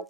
皆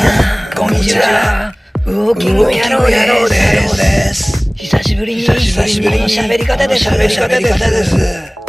さん、こんにちは。ウォーキング野郎です。久しぶりに、久しぶりに喋り方です。喋り方です。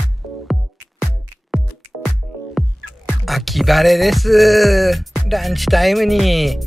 秋晴れです。ランチタイムに、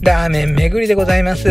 ラーメン巡りでございます。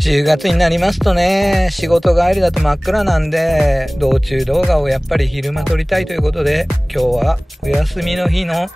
10月になりますとね、仕事帰りだと真っ暗なんで、道中動画をやっぱり昼間撮りたいということで、今日はお休みの日の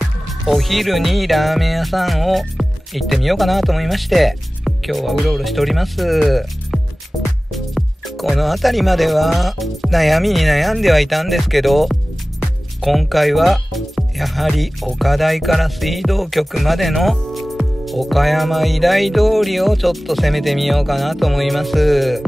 お昼にラーメン屋さんを行ってみようかなと思いまして、今日はうろうろしております。この辺りまでは悩みに悩んではいたんですけど、今回はやはり岡台から水道局までの岡山医大通りをちょっと攻めてみようかなと思います。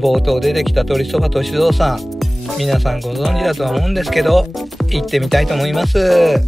冒頭出てきた鳥そばとしぞうさん皆さんご存知だとは思うんですけど行ってみたいと思います。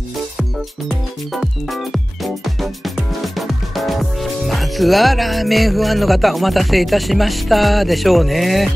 まずはラーメン不安の方お待たせいたしました。でしょうね。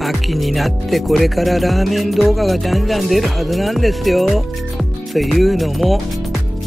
秋になってこれからラーメン動画がじゃんじゃん出るはずなんですよ。というのも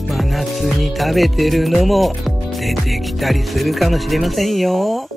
真夏に食べてるのも出てきたりするかもしれませんよ。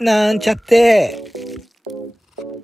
なんちゃって。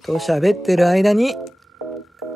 と喋ってる間に、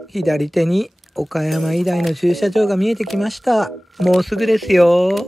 左手に岡山医大の駐車場が見えてきました。もうすぐですよ。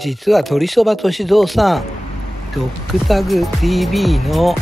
実は鳥そばとしぞうさん、ドッグタグ TV の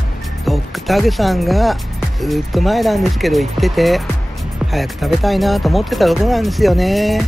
ドッグタグさんがずっと前なんですけど言ってて、早く食べたいなと思ってたところなんですよね。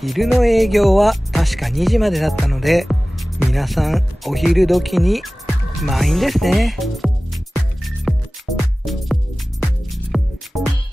昼の営業は確か2時までだったので皆さんお昼時に満員ですね。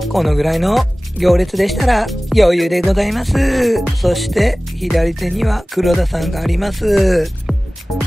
このぐらいの行列でしたら余裕でございます。そして左手には黒田さんがあります。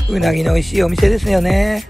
うなぎの美味しいお店ですよね。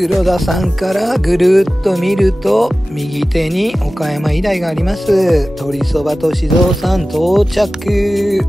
黒田さんからぐるっと見ると右手に岡山医大があります。鶏そばと静雄さん到着。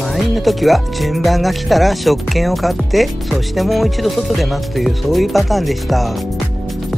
満員の時は順番が来たら食券を買ってそしてもう一度外で待つというそういうパターンでした。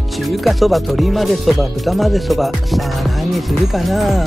中華そば鶏混ぜそば豚混ぜそばさあ何にするかな。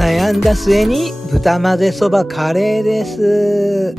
悩んだ末に豚混ぜそばカレーです。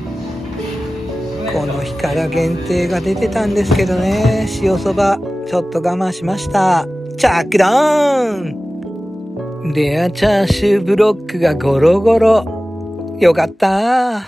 この日から限定が出てたんですけどね。塩そばちょっと我慢しました。チャックダウン。レアチャーシューブロックがゴロゴロ。よかった。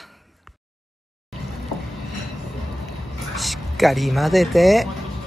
しっかり混ぜて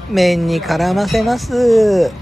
麺に絡ませます。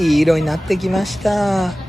いい色になってきました。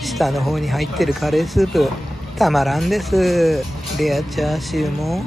下の方に入ってるカレースープたまらんです。レアチャーシューも。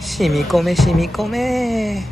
染み込め染み込め。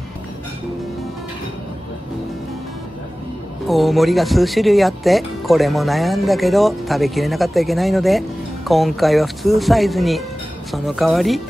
大盛りが数種類あってこれも悩んだけど食べきれなかったらいけないので今回は普通サイズに。その代わり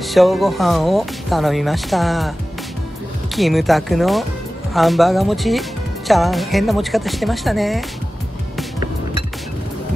小ご飯を頼みました。キムタクのハンバーガー餅ちゃん変な持ち方してましたね。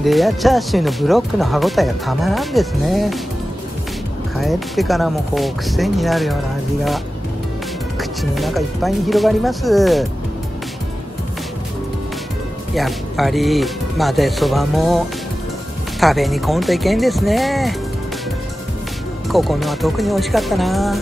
レアチャーシューのブロックの歯ごたえがたまらんですね。帰ってからもこう癖になるような味が口の中いっぱいに広がります。やっぱり混ぜそばも食べにこんといけんですね。ここのは特に美味しかったな。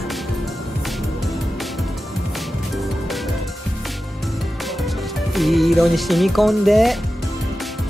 いい色に染み込んで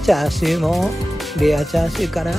チャーシューもレアチャーシューから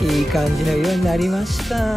いい感じの色になりました。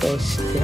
そして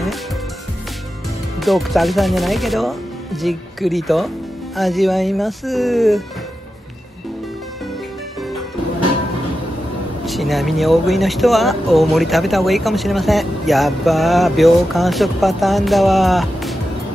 ドクターさんじゃないけどじっくりと味わいます。ちなみに大食いの人は大盛り食べた方がいいかもしれません。やっば秒間食パターンだわ。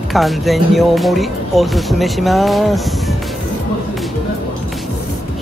完全に大盛りおすすめします。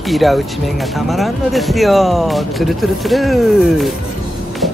平打ち麺がたまらんのですよ。つるつるつる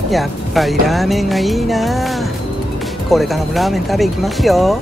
やっぱりラーメンがいいな。これからもラーメン食べ行きますよ。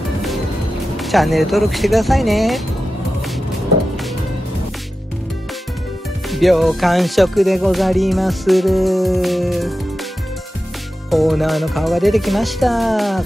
チャンネル登録してくださいね。秒完食でござりまする。オーナーの顔が出てきました。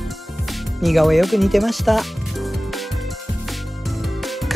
似顔絵よく似てました。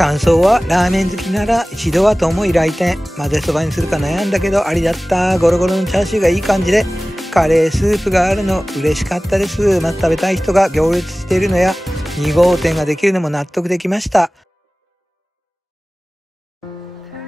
感想はラーメン好きなら一度はと思い来店。混ぜそばにするか悩んだけどありだった。ゴロゴロのチャーシューがいい感じで。カレースープがあるの嬉しかったです。まず食べたい人が行列しているのや2号店ができるのも納得できました。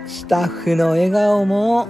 スタッフの笑顔も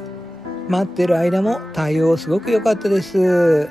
待ってる間も対応すごく良かったです。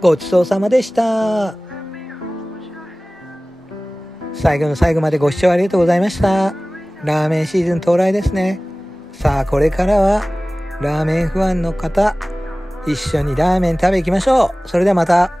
ごちそうさまでした。最後の最後までご視聴ありがとうございました。ラーメンシーズン到来ですね。さあこれからはラーメンファンの方一緒にラーメン食べ行きましょう。それではまた。